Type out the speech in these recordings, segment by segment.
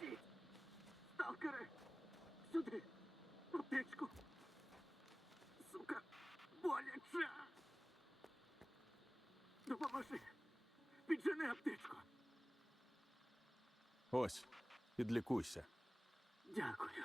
Допоможіть! Сталкери! Сюди! Аптечку! Сука! Боляче! Допоможи! Піджени аптечку! Ось, підлікуйся. Дякую.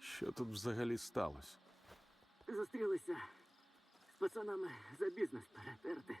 Що тут взагалі сталося? Зустрілися з пацанами за бізнес перетерти.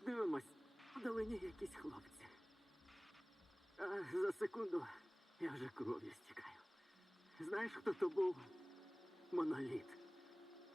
Дивимось, вдалині якісь хлопці. А за секунду я вже кров'ю стікаю. Знаєш, хто то був? Моноліт.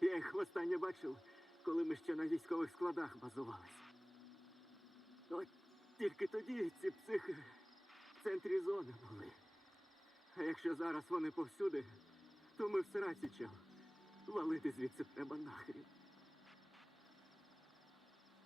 Я їх востаннє бачив, коли ми ще на військових складах базувалися. От тільки тоді ці психи в центрі зони були. А якщо зараз вони повсюди, то ми в сраці. Валити звідси треба нахрін.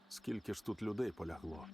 Скільки ж тут людей полягло?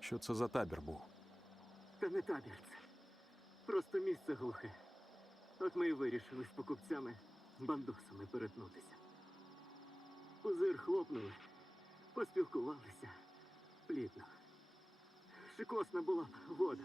Що це за табір був? Та не табір це. Просто місце глухе. От ми і вирішили з покупцями бандосами перетнутися. Пузир хлопнули, поспілкувалися плідно. Шикосна була б вода,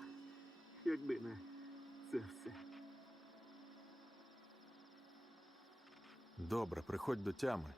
якби не це все. Добре, приходь до тями,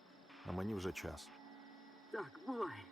а мені вже час. Так, бувай.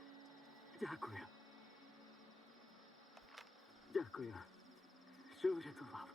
Дякую. Дякую, що врятував.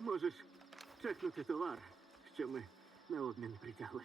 Можеш чекнути товар, що ми на обмін притягли.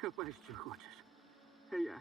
Хапай, що хочеш. Я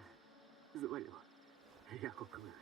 звалю, як оклив.